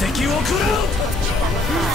敵を食らう